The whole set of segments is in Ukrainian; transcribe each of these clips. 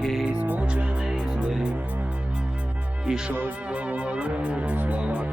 такий змучений злий, щось говорив, слова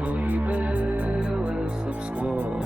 билися в скло.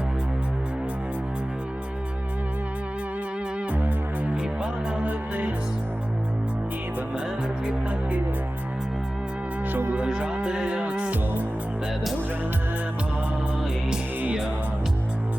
І падали вниз, ніби мертві птахи, щоб лежати як сон, тебе вже нема,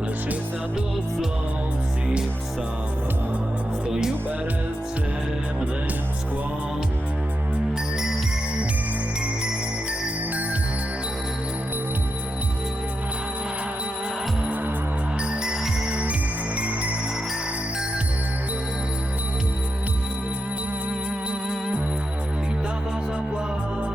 лишився тут зовсім сам, стою перед зимним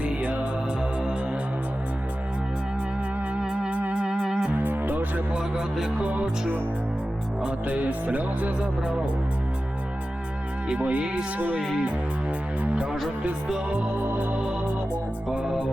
і я. Тоже плакати хочу, а ти сльози забрав. І мої свої кажуть, ти з дому впав.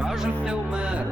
Кажуть, ти вмер,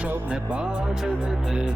щоб не бачити тих,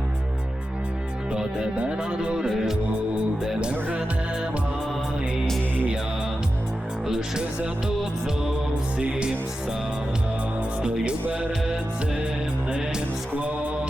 хто тебе надурив, тебе вже нема, і я лишився тут зовсім сам, стою перед земним склом.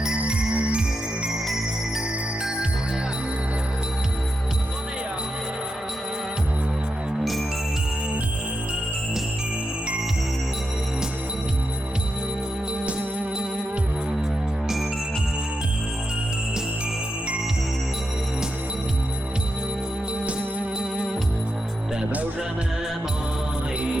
тебе вже немає,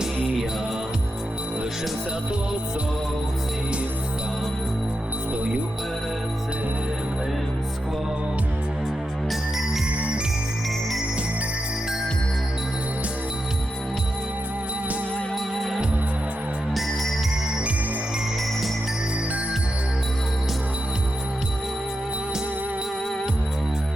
лишився тут зовсім.